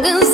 long as